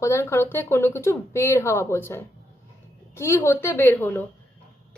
অপাদান কারক থেকে কোনো কিছু বের হওয়া বোঝায়। কি হতে বের হলো?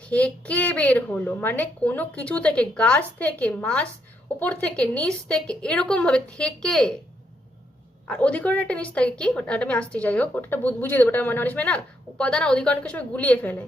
থেকে বের হলো মানে কোনো কিছু থেকে, গাছ থেকে, মাছ, উপর থেকে, নিচ থেকে, এরকম ভাবে থেকে। আর অধিকরণ একটা নিচ থাকে কি? ওটা আমি আসতে যাই হোক, ওটা বুঝিয়ে দেবো, ওটা মানে অনেক না, উপাদান আর অধিকরণকে সময় গুলিয়ে ফেলে।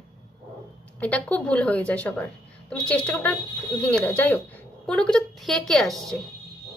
এটা খুব ভুল হয়ে যায় সবার। তুমি চেষ্টা করো, ওটা ভেঙে দাও, যাই হোক। কোনো কিছু থেকে আসছে,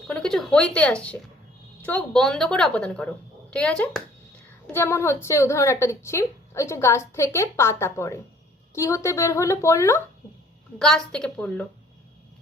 কোনো কিছু হইতে আসছে, চোখ বন্ধ করে অপাদান করো, ঠিক আছে? যেমন হচ্ছে, উদাহরণ একটা দিচ্ছি। ওই যে গাছ থেকে পাতা পড়ে। কি হতে বের হলো? পড়ল? গাছ থেকে পড়ল।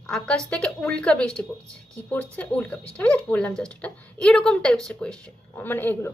আকাশ থেকে উল্কা বৃষ্টি পড়ছে। কি পড়ছে? উল্কা বৃষ্টি। আমি বললাম জাস্ট এটা। এরকম টাইপসের কোয়েশ্চেন মানে এগুলো।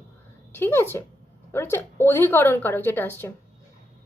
ঠিক আছে? এবার হচ্ছে অধিকরণ কারক যেটা আসছে।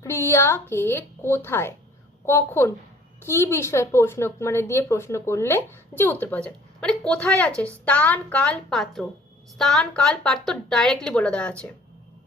ক্রিয়াকে কোথায়, কখন, কি বিষয়ে প্রশ্ন মানে দিয়ে প্রশ্ন করলে যে উত্তর পাওয়া যায়। মানে কোথায় আছে? স্থান, কাল, পাত্র। স্থান, কাল, পাত্র ডাইরেক্টলি বলে দেওয়া আছে।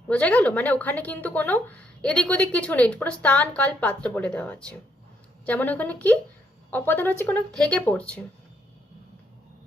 বোঝা গেল? মানে ওখানে কিন্তু কোনো এদিক ওদিক কিছু নেই, পুরো স্থান কাল পাত্র বলে দেওয়া আছে। যেমন ওখানে কি? অপাদান হচ্ছে কোনো থেকে পড়ছে।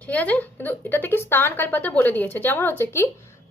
ঠিক আছে? কিন্তু এটাতে কি স্থান কাল পাত্র বলে দিয়েছে? যেমন হচ্ছে কি?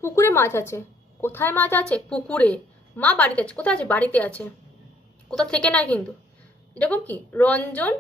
পুকুরে মাছ আছে। কোথায় মাছ আছে? পুকুরে। মা বাড়িতে আছে। কোথায় আছে? বাড়িতে আছে। কোথা থেকে নয় কিন্তু। এরকম কি? রঞ্জন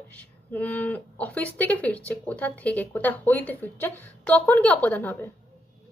অফিস থেকে ফিরছে। কোথা থেকে? কোথা হইতে ফিরছে? তখন কি অপদান হবে?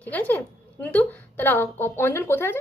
ঠিক আছে? কিন্তু তাহলে অঞ্জন কোথায় আছে?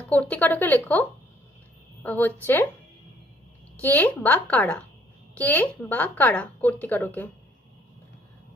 কর্তিকারকে লেখো, হচ্ছে কে বা কারা, কে বা কারা কর্তিকারকে?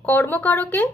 কর্মকারকে,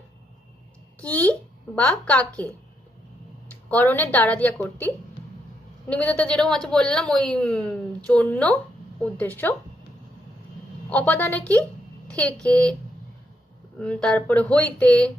কি বা কাকে? করণের দ্বারা দিয়া কর্তি। নিমিত্ততে যেরকম আছে বললাম, ওই জন্য উদ্দেশ্য। অপাদানে কি? থেকে তারপরে হইতে।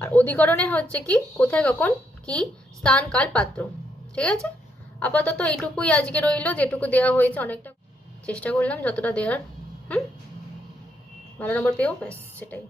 আর অধিকরণে হচ্ছে কি? কোথায় কখন? কি? স্থান কাল পাত্র। ঠিক আছে? আপাতত এইটুকুই আজকে রইল, যেটুকু দেওয়া হয়েছে অনেকটা চেষ্টা করলাম, যতটা দেওয়ার হুম? ভালো নম্বর পেও ব্যাস, সেটাই।